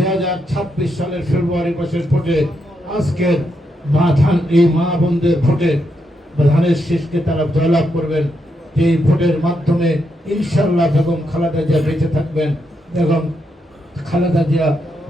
দুই হাজার ছাব্বিশ সালের ফেব্রুয়ারি মাসের ভোটে, আজকের মা এই মা ভোটে ধানের শীষকে তারা জয়লাভ করবেন। এই ভোটের মাধ্যমে ইনশাল্লাহ বেগম খালেদা জিয়া বেঁচে থাকবেন বেগম খালেদা জিয়া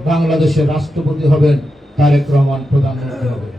বাংলাদেশের রাষ্ট্রপতি হবেন তারেক রহমান প্রধানমন্ত্রী হবে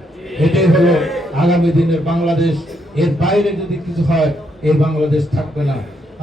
এটাই হলো আগামী দিনের বাংলাদেশ। এর বাইরে যদি কিছু হয়, এই বাংলাদেশ থাকবে না।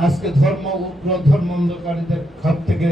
আজকে ধর্ম, উগ্র ধর্ম অন্ধকারীদের হাত থেকে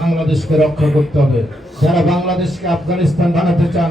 বাংলাদেশকে রক্ষা করতে হবে। যারা বাংলাদেশকে আফগানিস্তান বানাতে চান,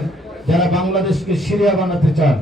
যারা বাংলাদেশকে সিরিয়া বানাতে চান,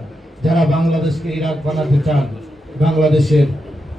যারা বাংলাদেশকে ইরাক বানাতে চান, বাংলাদেশের,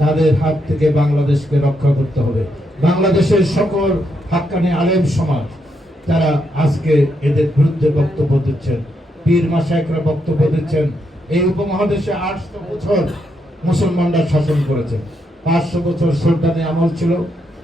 তাদের হাত থেকে বাংলাদেশকে রক্ষা করতে হবে। বাংলাদেশের সকল হাক্কানি আলেম সমাজ, তারা আজকে এদের বিরুদ্ধে বক্তব্য দিচ্ছেন। পীর মাসায়করা বক্তব্য দিচ্ছেন। এই উপমহাদেশে আটশো বছর মুসলমানরা শাসন করেছে পাঁচশো বছর সুলতানি আমল ছিল,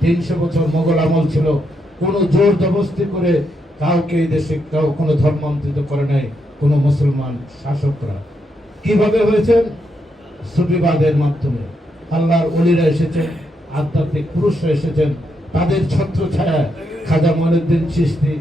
তিনশো বছর মোগল আমল ছিল। কোনো জোর জবস্তি করে কাউকে এই দেশে কাউ কোনো ধর্মান্তরিত করে নাই, কোনো মুসলমান শাসকরা কীভাবে হয়েছেন সুফিবাদের মাধ্যমে। আল্লাহর অলিরা এসেছেন, আধ্যাত্মিক পুরুষরা এসেছেন, তাদের ছত্র ছায়া, খাজা মনুদ্দিন চিস্তি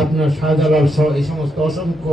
আপনার শাহজালাল সহ এই সমস্ত অসংখ্য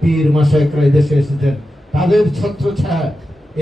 পীর মাসায়করা এই দেশে এসেছেন। তাদের ছত্র ছায়া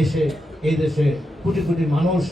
এসে এই দেশে কোটি কোটি মানুষ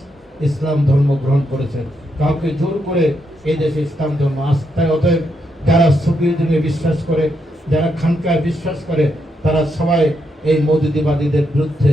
ইসলাম ধর্ম গ্রহণ করেছেন কাউকে জোর করে এই দেশে ইসলাম ধর্ম আস্থায় অতএব যারা সুফিজমে বিশ্বাস করে, যারা খানকায় বিশ্বাস করে, তারা সবাই এই মোদিদিবাদীদের বিরুদ্ধে